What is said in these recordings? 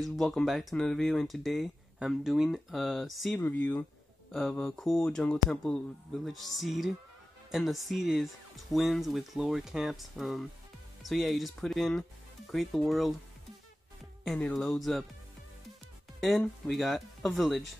welcome back to another video and today I'm doing a seed review of a cool jungle temple village seed and the seed is twins with lower camps um so yeah you just put it in create the world and it loads up. And we got a village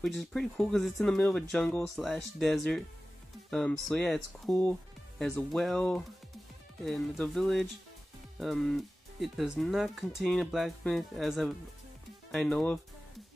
which is pretty cool because it's in the middle of a jungle slash desert um so yeah it's cool as well. And the village um it does not contain a blacksmith as I, I know of.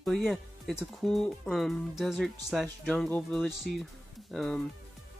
But yeah, it's a cool um, desert slash jungle village seed. Um,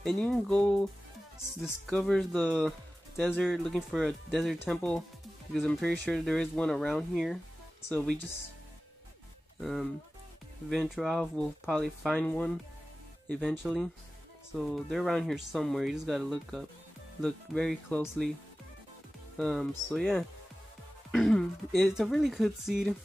and you can go discover the desert looking for a desert temple because I'm pretty sure there is one around here. So we just um, venture off. We'll probably find one eventually. So they're around here somewhere. You just gotta look up, look very closely. Um, so yeah. it's a really good seed.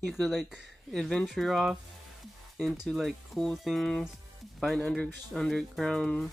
You could like adventure off into like cool things, find under underground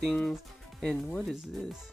things. And what is this?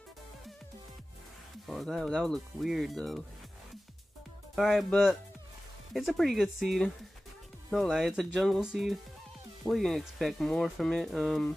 Oh, that that would look weird though. All right, but it's a pretty good seed. No lie, it's a jungle seed. What are you expect more from it? Um,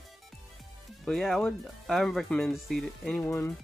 but yeah, I would I would recommend the seed to anyone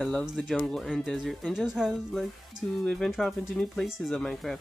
that loves the jungle and desert and just has like to adventure off into new places of Minecraft.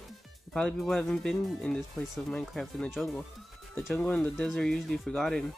Probably people haven't been in this place of Minecraft in the jungle. The jungle and the desert are usually forgotten,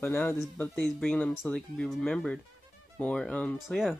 but now this update is bringing them so they can be remembered more. Um, so yeah.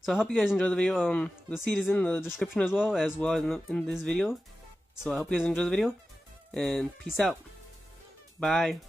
So I hope you guys enjoy the video. Um, the seed is in the description as well, as well in, the, in this video. So I hope you guys enjoy the video, and peace out. Bye.